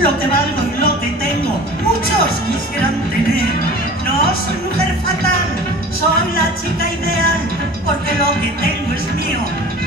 lo que valgo y lo que tengo, muchos quisieran tener. No soy mujer fatal, soy la chica ideal, porque lo que tengo es mío,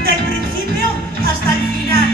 del principio hasta el final.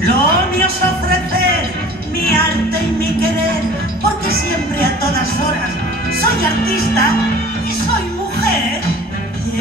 Lo mío es ofrecer mi arte y mi querer, porque siempre a todas horas soy artista y soy mujer. Me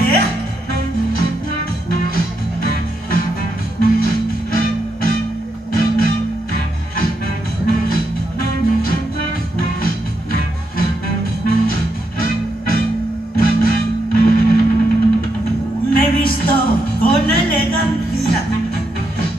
visto con elegancia,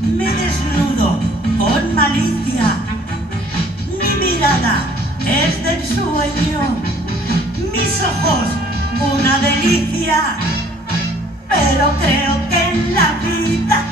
me desnudo con malicia. Mi mirada es del sueño, mis ojos Pero creo que en la vida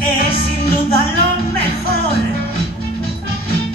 es sin duda lo mejor.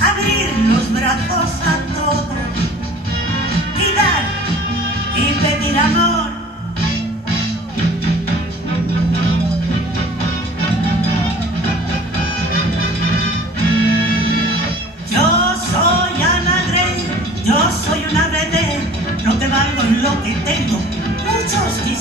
Abrir los brazos a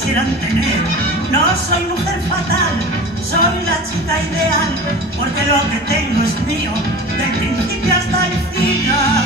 quisieran tener. No soy mujer fatal, soy la chica ideal, porque lo que tengo es mío, del principio hasta el final.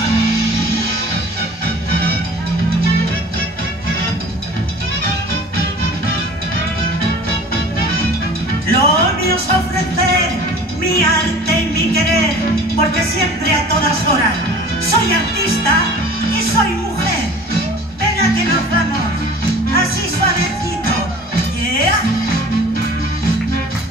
Lo mío es ofrecer mi arte y mi querer, porque siempre